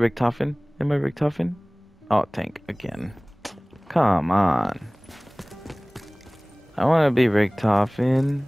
Richtofen? Am I Richtofen? Oh, tank again. Come on. I want to be Richtofen.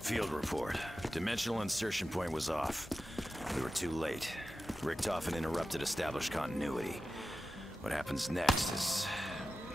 Field report. Dimensional insertion point was off. We were too late. Richtofen interrupted established continuity. What happens next is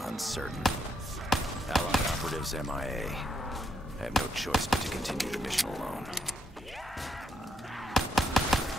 uncertain. Allied operatives MIA. I have no choice but to continue the mission alone. Come on down. Wherever you are. Whoever you are, wherever you are, I have one message. One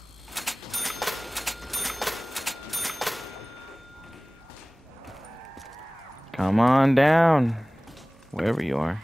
message that must be remembered at all costs. on down. Wherever you are.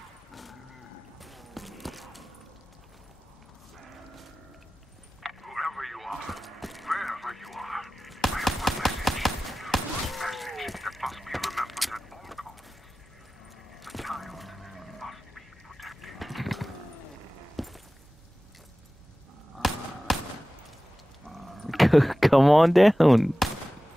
Come on down.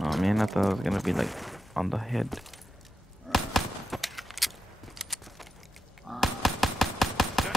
Oh man, I thought it was gonna be like on the head.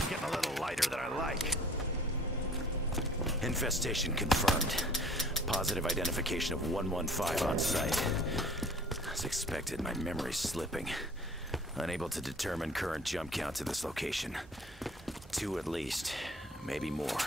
Getting a little lighter than I like. Infestation confirmed. Positive identification of 115 on site. As expected, my memory's slipping. Unable to determine current jump count to this location. Two at least, maybe more.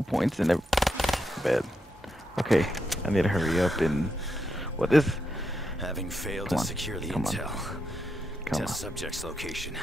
Points in every bed. Okay, I need to hurry up and what is? Having failed Come to on, secure the come on, intel, Come test on. subject's location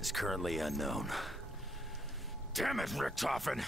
is currently unknown. Damn it, Richtofen!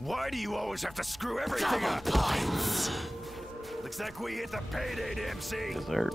Why do you always have to screw everything up? Points. Looks like we hit the pay date, MC. Dessert.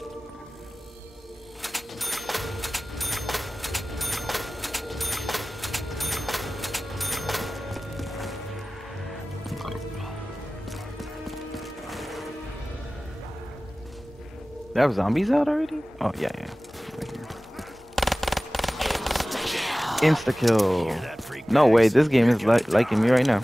Have zombies out already? Oh yeah, yeah. Right. Insta kill. No way, this game is li liking me right now.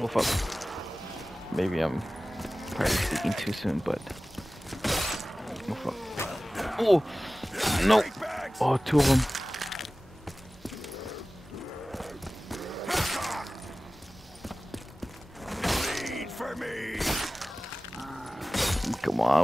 Oh fuck. Maybe I'm probably speaking too soon, but. Oh fuck. Oh no. Oh, two of them.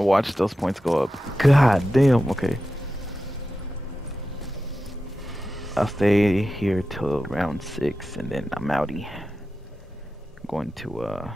Watch those points go up. God damn. Okay. I'll stay here till round six, and then I'm outie. Going to uh.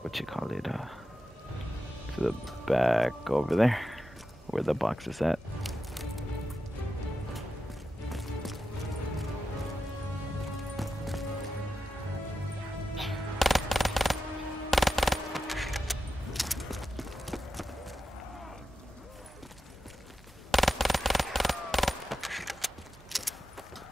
What you call it? Uh. To the back over there, where the box is at.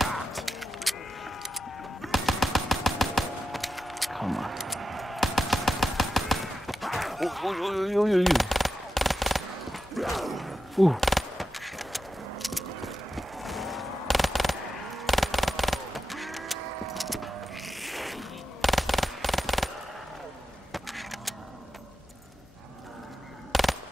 Cocked. Come on. Oh, oh, oh, oh, oh, oh. Ooh.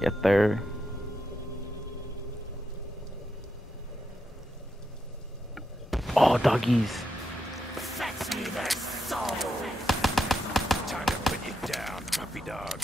Yes, sir. Oh, doggies. Time to put you down, puppy dog.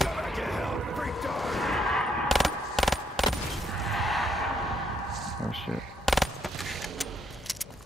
Back to hell, freak dog. Oh shit.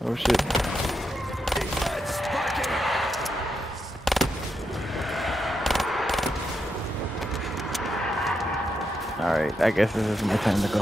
Oh shit. Alright, I guess this is my time to go.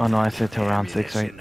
Oh. No, I said till round six, right?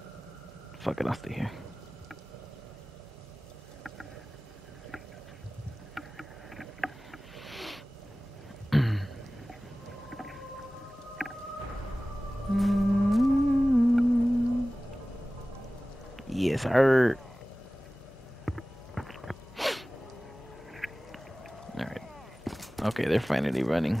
Finally running.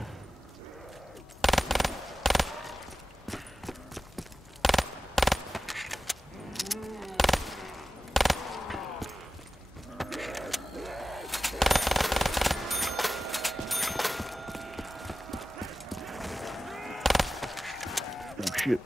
Oh shit.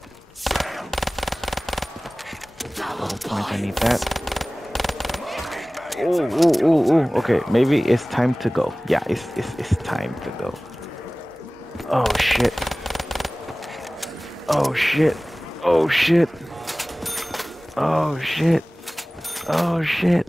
Oh, Double points, I need that. Oh, oh, oh, oh. Okay, maybe it's time to go. Yeah, it's, it's, it's time to go. Oh shit. Oh shit. Oh shit. Oh shit. Oh shit.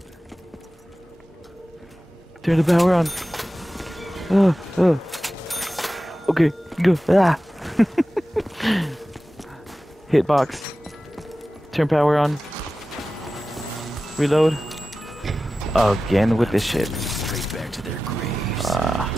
Turn the power on. Oh, oh. Okay, go. Ah. Hitbox. Turn power on. Reload. Again with this shit. Straight back to their graves. Ah.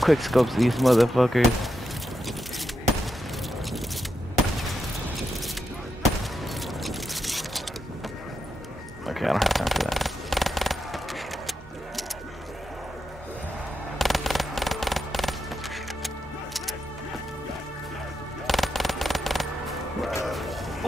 Quick scopes these motherfuckers.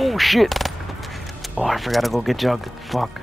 Oh shit! Oh, I forgot to go get Jug. Fuck.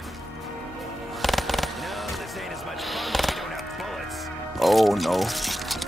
Oh no.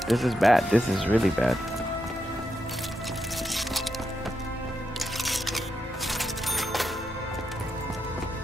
This is bad. This is really bad.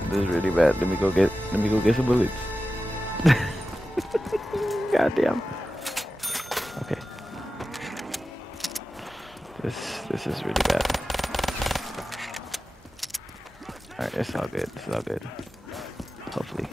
This is really bad. Let me go get let me go get some bullets. Goddamn. Okay. This this is really bad. Alright, it's all good. It's all good. Hopefully.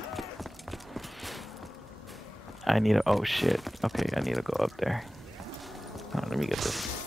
I need to. Oh shit. Okay, I need to go up there. Hold on, let me get this.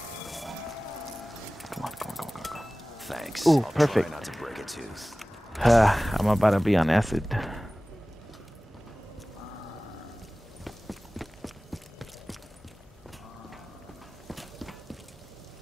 Come on, come on, come on, come on. Thanks. Ooh, I'll perfect. Not to break a tooth. Ah, I'm about to be on acid.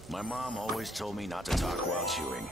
My mom always told me not to talk while chewing.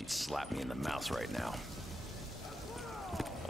She'd slap me in the mouth right now.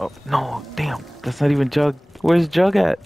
Oh no, damn. That's not even Jug. Where's Jug at?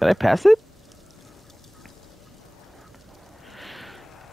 Did I pass it?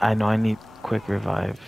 I know I need quick revive.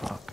Fuck.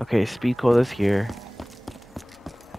Okay, speed cola is here.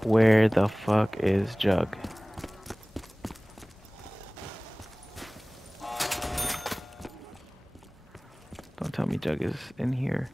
Where the fuck is Jug? Jug is in here.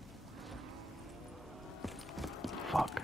Fuck.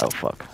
Oh fuck.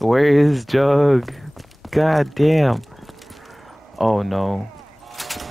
Where is Jug? God damn. Oh no.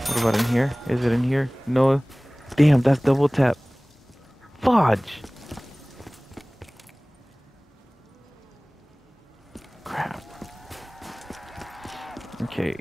What about in here? Is it in here? No. Damn, that's double tap. Fudge. Crap. Okay.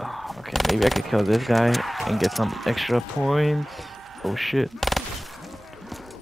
Uh, okay, maybe I could kill this guy and get some extra points. Oh shit.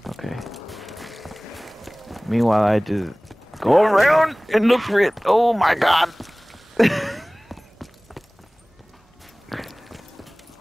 Okay. Meanwhile, I just go around and look for it. Oh my god.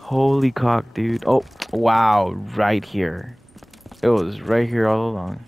Holy cock, dude. Oh, wow. Right here. It was right here all along.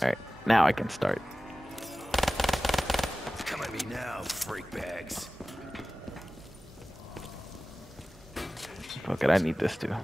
Alright, now I can start. Come at me now, freak bags. Fuck it, I need this too.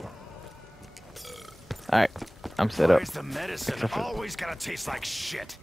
Alright, I'm set up. Where's the medicine? For- Always gotta taste like shit.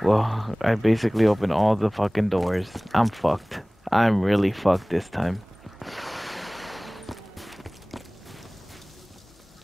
Well, I basically opened all the fucking doors. I'm fucked. I'm really fucked this time.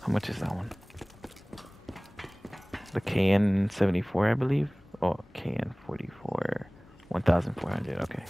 How much is that one? The KN74, I believe? Oh, KN44. 1400, okay.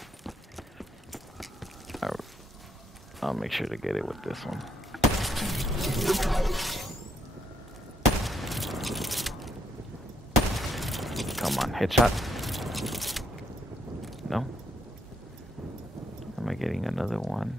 Alright. I'll make sure to get it with this one. Come on, headshot. No? Am I getting another one?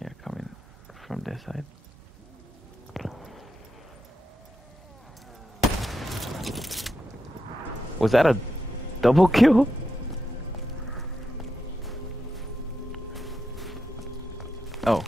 Yeah, coming from this side. Was that a double kill? Oh.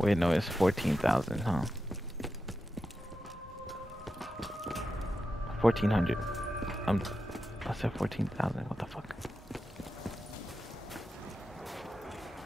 Wait, no, it's 14,000, huh? 1400. I'm. I said 14,000. What the fuck?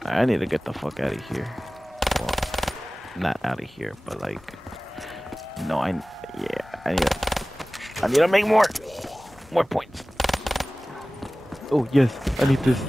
I need to get the fuck out of here. Well, not out of here, but like. No, I. Yeah, I need to. I need to make more. More points. Oh, yes. I need this.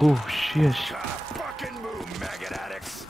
Oh, shit. Fucking move, maggot addicts.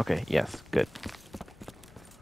Okay, yes. Good.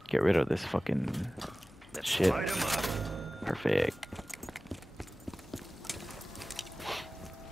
Get rid of this fucking shit. light 'em up. Perfect.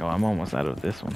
Oh, I'm almost out of this one.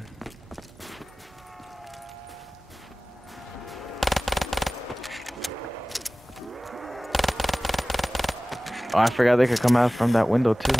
Oh, I forgot they could come out from that window too.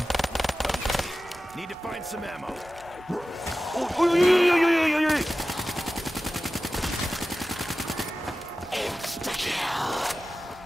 Need to find some ammo.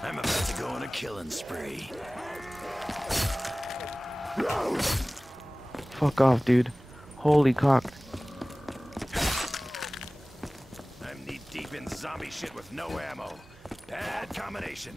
I'm about to go on a killing spree. Fuck off, dude. Holy cock. I'm knee deep in zombie shit with no ammo. Bad combination.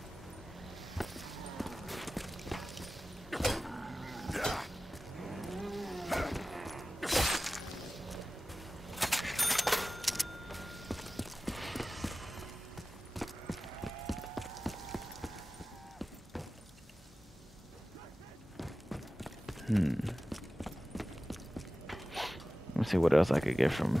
Else I could get from.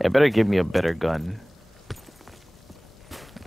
It better give me a better gun.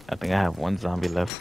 I think I have one zombie left.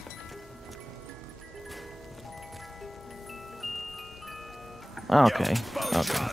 Okay. Okay.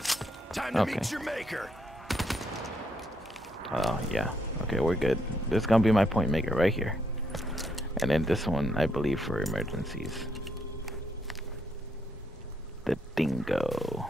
Time to Okay. your maker. Oh, yeah. Okay, we're good. This is gonna be my point maker right here. And then this one, I believe, for emergencies. The dingo.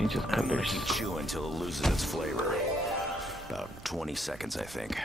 Alright, let's change the I'm gonna colors. keep until it loses its flavor. About 20 seconds, I think.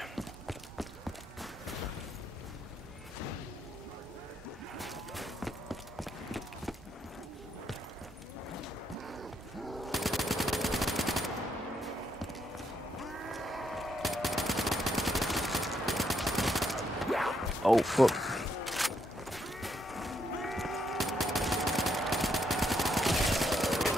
Oh, fuck.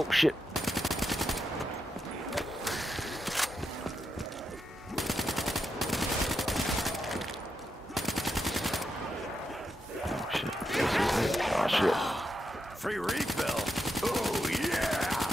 Oh, shit. Oh, shit. This is it. Oh, shit. Free refill. Oh, yeah.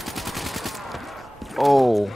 Oh.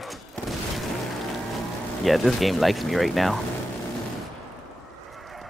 Yeah, this game likes me right now.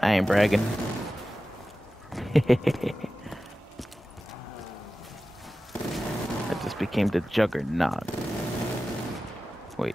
I ain't bragging. I just became the juggernaut. Wait.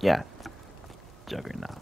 Yeah. Juggernaut.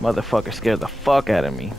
Motherfucker scared the fuck out of me.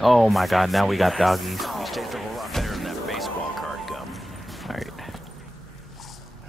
Oh my god, now we got doggies. These taste a lot better than that baseball card gum. Alright.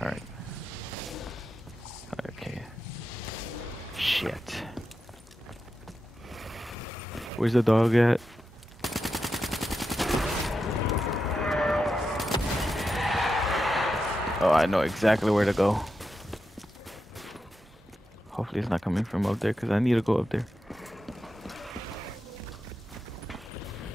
Alright. Okay. Shit. Where's the dog at? Oh, I know exactly where to go. Hopefully it's not coming from up there, because I need to go up there.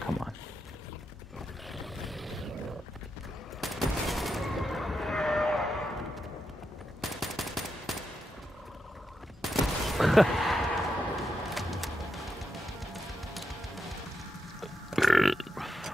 Come on.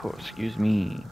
Oh, excuse me.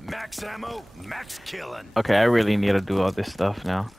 Max ammo, max killing. Okay, I really need to do all this stuff now.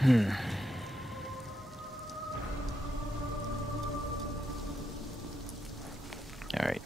Hmm. Alright.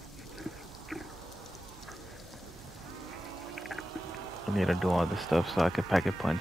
I need to do all this stuff so I can pack a punch.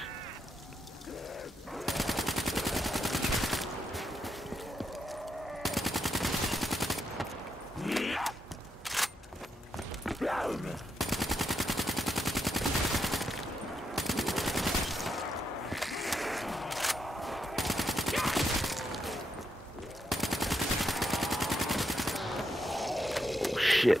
Oh shit.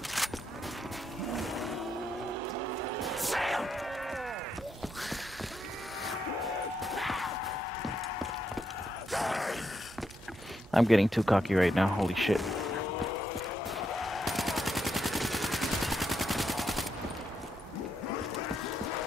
I'm getting too cocky right now. Holy shit.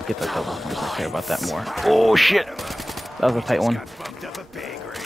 Get that double. I care about that more. Oh shit. That was a tight one. Got bumped up a pay grade.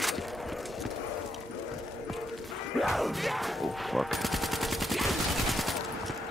Oh fuck.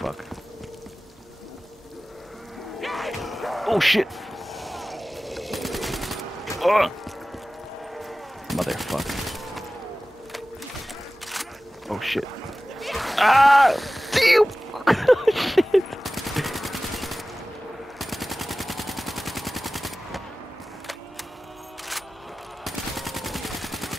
Fuck. Oh shit. Ugh. Motherfucker. Oh shit. Ah! Damn! shit.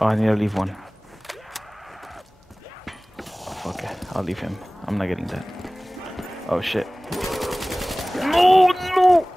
Oh, I need to leave one. Fuck it. I'll leave him. I'm not getting that. Oh shit. No, no!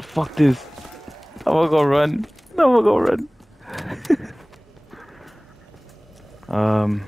Fuck this. I'm gonna go run. I'm gonna go run. um.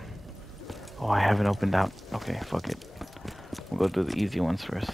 Oh, I haven't opened out. Okay, fuck it. We'll go do the easy ones first.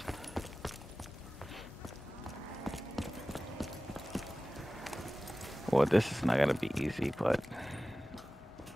Well, this is not gonna be easy, but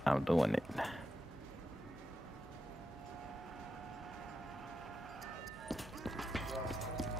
I'm doing it.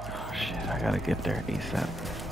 Oh shit, I gotta get there ASAP.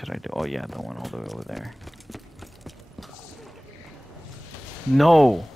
Should I do? Oh yeah, the one all the way over there. No!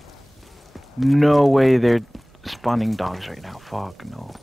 No way they're spawning dogs right now. Fuck no.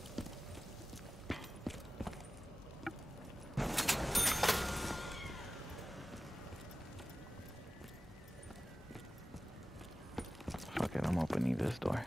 Fuck it, I'm opening this door.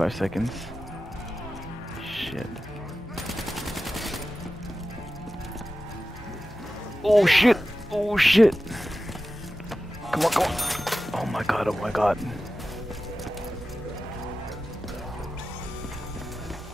Twenty-five seconds. Shit. Oh shit! Oh shit! Come on, come on! Oh my god, oh my god.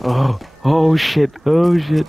Oh, oh shit, oh shit.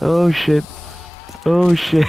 Oh shit. Oh shit.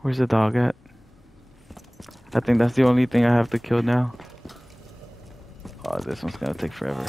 Where's the dog at? I think that's the only thing I have to kill now. Oh, this one's gonna take forever.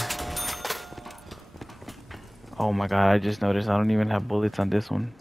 Oh my god, I just noticed I don't even have bullets on this one.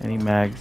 Any mags?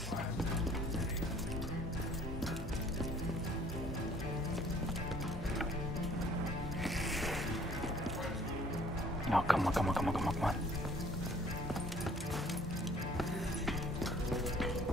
No, come on, come on, come on, come on, come on.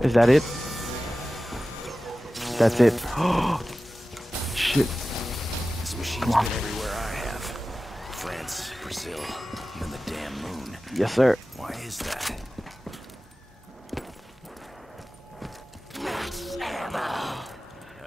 Is that it? That's it. Shit. This machine's Come on. been everywhere I have. France, Brazil, even the damn moon. Yes, sir. Why is that?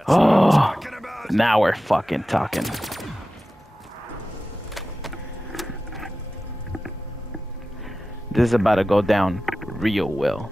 Oh, now we're fucking talking. This is about to go down real well.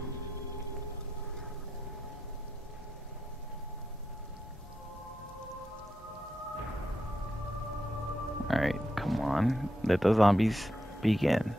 Let the zombies begin.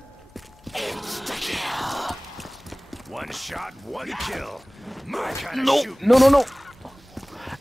one shot, one kill. My kind of No, no, no, no.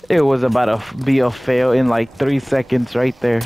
It was about to be a fail in like three seconds right there.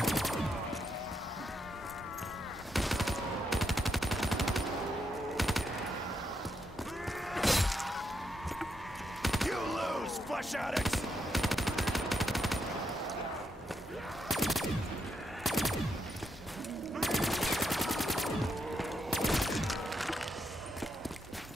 You lose, flesh addicts.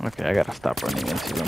Okay, I gotta stop running into them.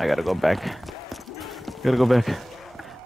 I gotta go back. Gotta go back.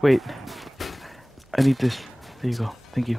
Wait. I need this. There you go. Thank you.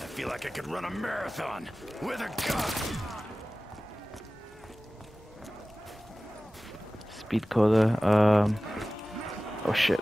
I feel like I could run a marathon with a gun. Speed cola. Um. Oh shit.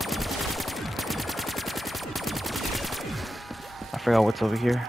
I forgot what's over here.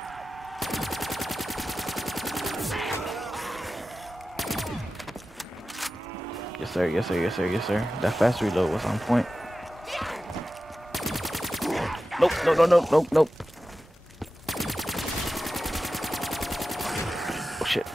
Yes sir, yes sir, yes sir, yes sir. That fast reload was on point. Nope, no, no, no, nope, nope. Oh shit.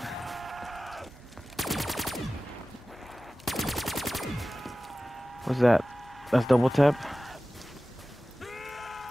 What's that? That's double tap?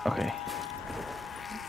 Okay.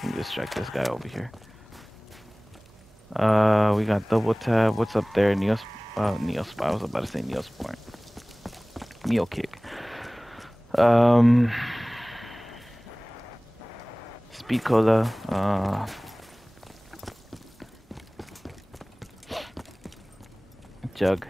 Let me distract this guy over here. Uh, we got double tap. What's up there? Neos, uh, Neospot. I was about to say Neosport. Neo kick. Um, speed cola. Uh, jug.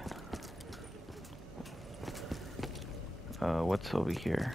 Uh, what's over here?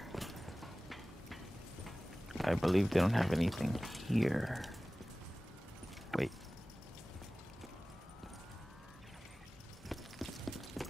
I believe they don't have anything here.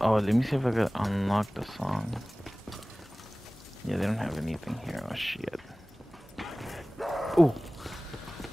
Oh, let me see if I can unlock the song. Yeah, they don't have anything here. Oh, shit. Ooh.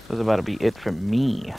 Was about to be it for me.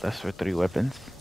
That's for three weapons.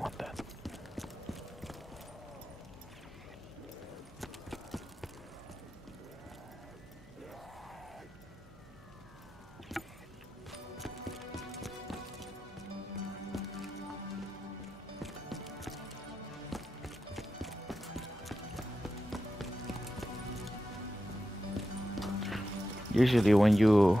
Usually when you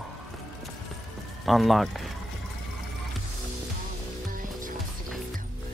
unlock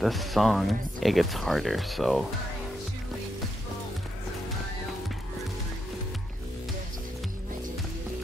the song, it gets harder, so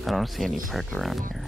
I don't see any perk around here.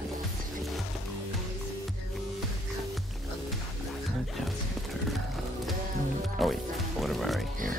Oh wait, what about right here?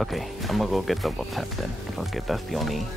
Okay, I'm gonna go get double tap then. It, that's the only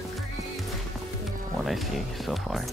I see so far.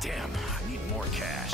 Damn, I need more cash.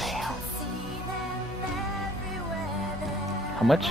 How much?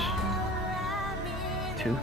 Two?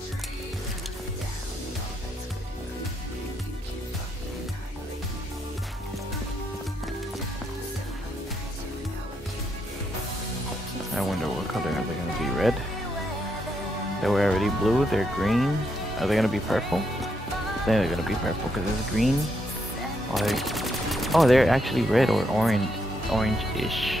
Oh, they're actually red or orange, orange-ish.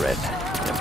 Red. Yep.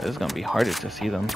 This is gonna be harder to see them.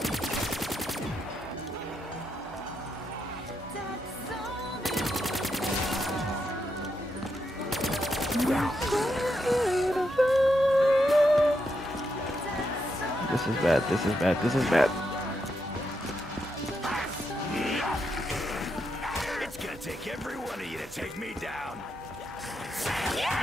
This is bad, this is bad, this is bad.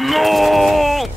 No!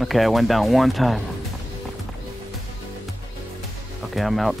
Okay, I went down one time. Okay, I'm out.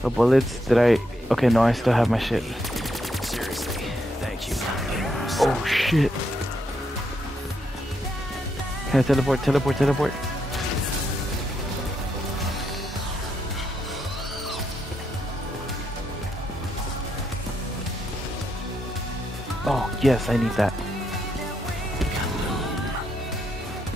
The bullets, did I... Okay, no, I still have my shit. Seriously, thank you. Oh, shit. Can I teleport, teleport, teleport? Yes, I need that.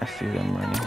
I see them running.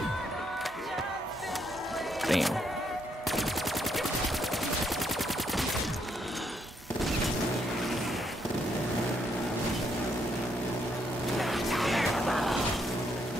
Damn.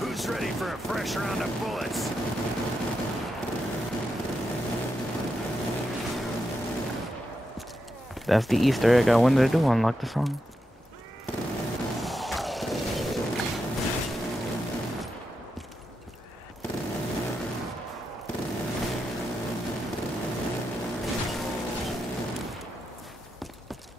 Who's ready for a fresh round of bullets? That's the Easter egg I wanted to do, unlock the song.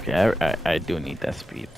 Okay, I, I, I do need that speed.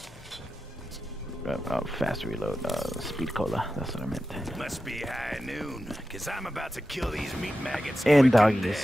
Uh, uh, fast reload, uh, speed cola, that's what I meant. Must be high noon, cause I'm about to kill these meat maggots. And doggies.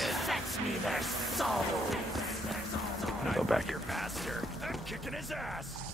me their souls. Go back. Your master. I'm kicking his ass.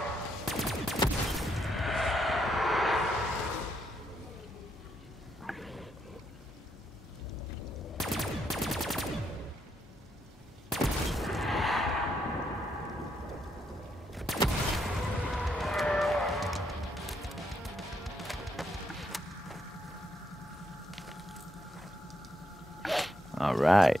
Alright.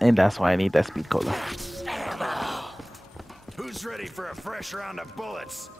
And that's why I need that speed cola. Who's ready for a fresh round of bullets?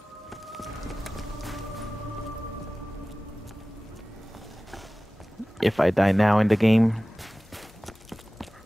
If I die now in the game,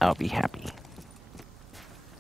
I'll be happy.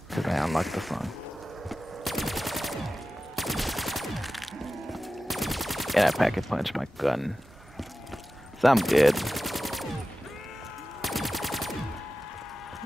Because I unlocked the song. And I pack a punch my gun. So I'm good.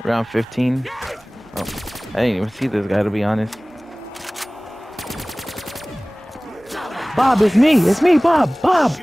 Round 15. Oh, I didn't even see this guy to be honest. Bob, it's me! It's me, Bob! Bob!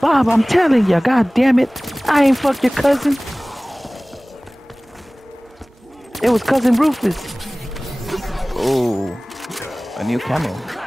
Bob, I'm telling ya, god damn it. I ain't fucked your cousin. It was cousin Rufus. Oh, a new camo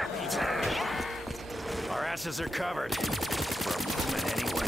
are covered. For a moment, anyway.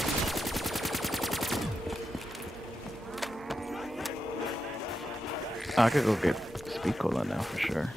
I could go get speed cola now for sure.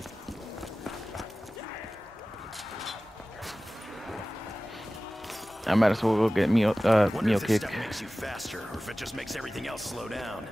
I might as well go get meal uh Mule Kick. makes you faster, or if it just makes everything else slow down.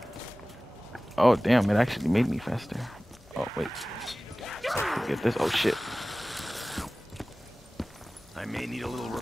Oh damn! It actually made me faster. Oh wait. Get this. Oh shit.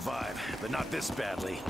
Revive, but not this badly.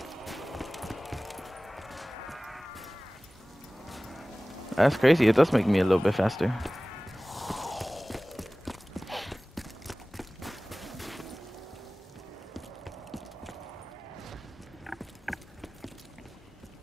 That's crazy. It does make me a little bit faster.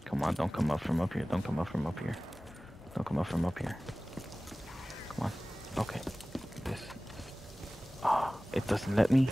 Come on, don't come up from up here. Don't come up from up here. Don't come up from up here. Come on. Okay. This. Ah, it doesn't let me.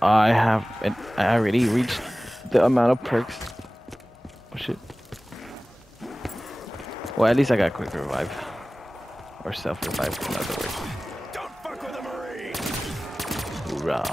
I have. An, I already reached the amount of perks. Oh shit. Well, at least I got quick revive. Or self revive, in other words. Don't fuck with a marine! Hoorah.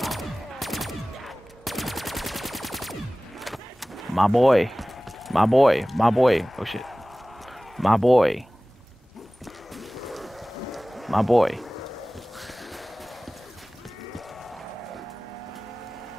My boy. My boy. My boy. Oh shit. My boy. My boy.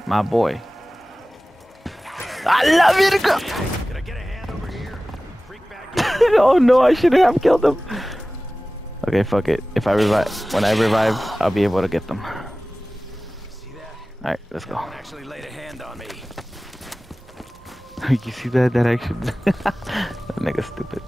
My boy. I love you to go. Can I get a hand over here? Freak bag, oh no, I shouldn't have killed him. Okay, fuck it. If I revive, when I revive, I'll be able to get them. see that? All right, let's go. Actually laid a hand on me. you see that? That action? that nigga stupid.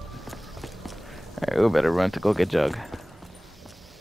Alright, we better run to go get Jug.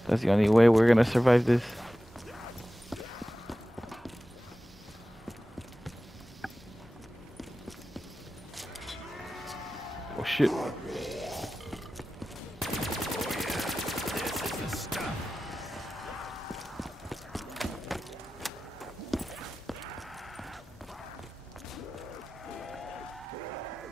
That's the only way we're gonna survive this.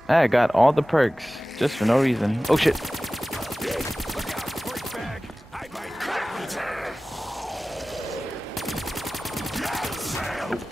I got all the perks just for no reason. Oh shit.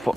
Oh.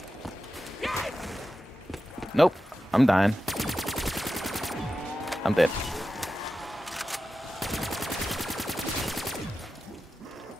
Nope. I'm dying. I'm dead.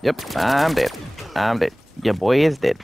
Yep, I'm dead. I'm dead. Your boy is dead.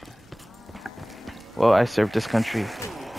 Well, I served this country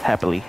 happily.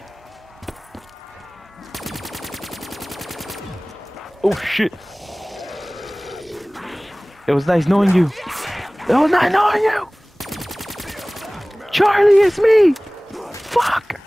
Oh shit. It was nice knowing you. It was nice knowing you. Charlie, it's me. Fuck.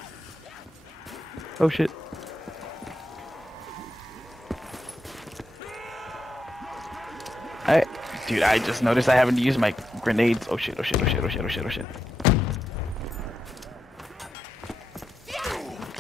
Oh shit. I, dude, I just noticed I haven't used my grenades. Oh shit, oh shit, oh shit, oh shit, oh shit, oh shit.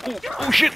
Oh, oh shit.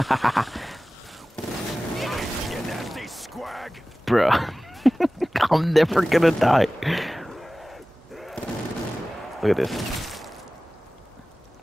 bruh. I'm never gonna die. Look at this.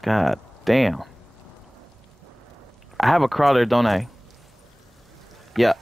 God damn. I have a crawler, don't I? Yeah.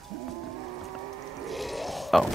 Oh.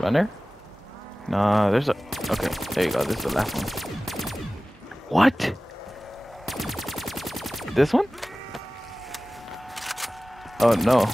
Runner? Nah, there's a... Okay, there you go. This is the last one. What? This one? Oh, no.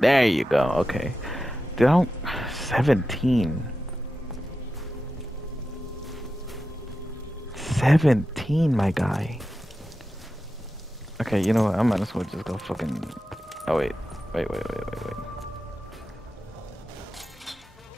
There you go. Okay. Don't... 17. 17, my guy. Okay, you know what? I might as well just go fucking... Oh, wait. Wait, wait, wait, wait, wait.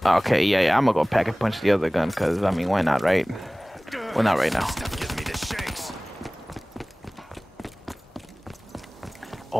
Okay, yeah, yeah. I'm gonna go pack a punch the other gun, because, I mean, why not, right? Well, not right now. Stuff gives me the shakes.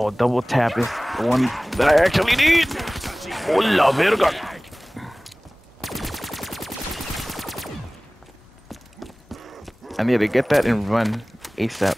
Oh, double tap is the one that I actually need. Oh, la verga. I need to get that and run ASAP.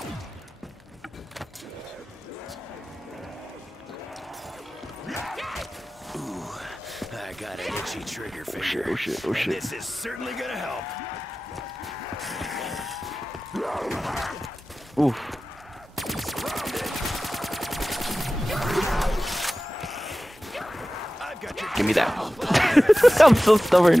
Stubborn.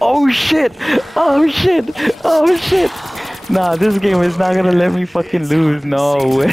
Oh shit! Oh shit! Oh shit! Nah, this game is not gonna let me fucking lose. No way.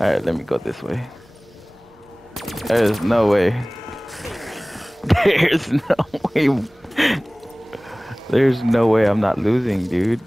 Alright, let me go this way. There's no way. There's no way. There's no way I'm not losing, dude.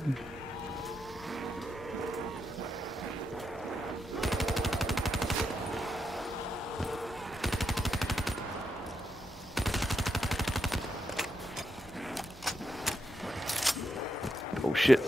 Oh shit.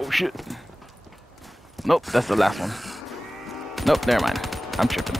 Oh shit. Nope, that's the last one. Nope, never mind. I'm tripping.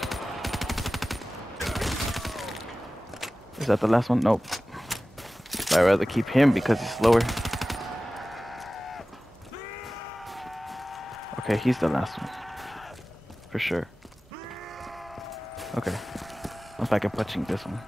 Is that the last one? Nope. I'd rather keep him because he's slower. Okay, he's the last one. For sure. Okay. I'm back at punching this one.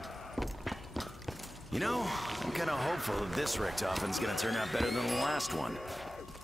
You know, I'm kind of hopeful that this Richtofen's gonna turn out better than the last one.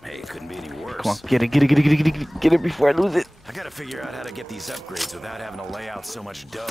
Hey, it couldn't be any worse. Come on, get it, get it, get it, get it, get it, get it before I lose it. I gotta figure out how to get these upgrades without having to lay out so much dough.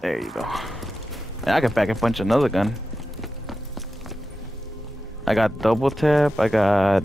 There you go. And I can pack a punch another gun. I got double tap. I got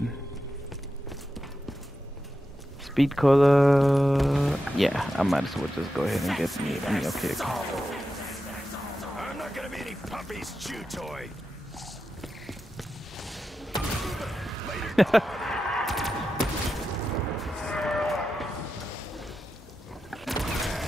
speed cola. Yeah, I might as well just go ahead and get me a Mule Kick. I'm not gonna be any puppy's chew toy.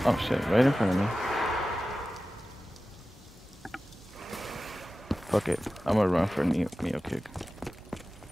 Oh shit, right in front of me. Fuck it. I'm gonna run for a Neo, Neo kick.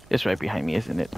It's right behind me, isn't it?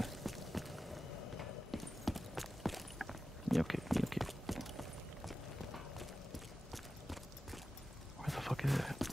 Neo kick, Neo kick. Where the fuck is it?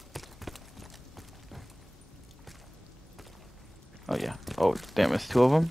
Oh yeah. Oh damn, it's two of them.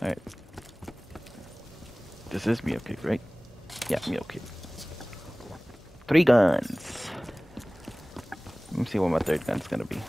Alright. This is Mule Kick, right? Yeah, Mule Kick. Three guns. Let me see what my third gun's gonna be.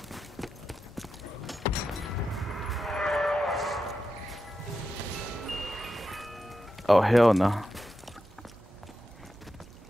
Oh, hell no.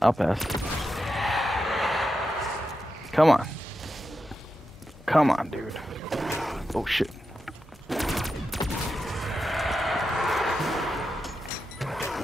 I'll pass. Come on. Come on, dude. Oh, shit.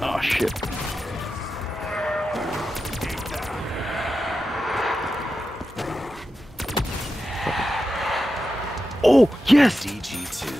Oh shit. Oh yes! DG2.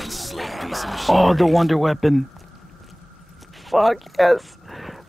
One slick piece of Oh, the wonder weapon. Fuck yes.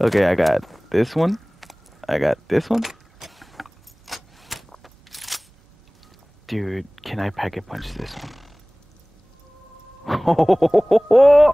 Okay, I got this one. I got this one. Dude, can I pack a punch this one?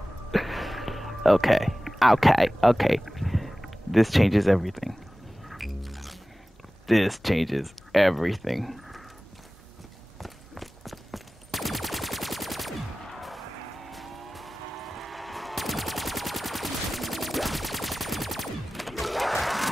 okay, okay, okay. This changes everything. This changes everything.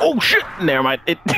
Oh shit! Never mind. It.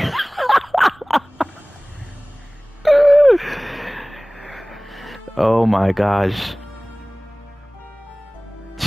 oh my gosh.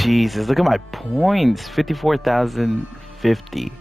Jesus, look at my points. 54,050.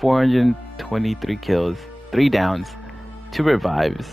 423 kills, 3 downs, 2 revives,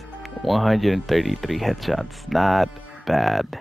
133 headshots. Not bad.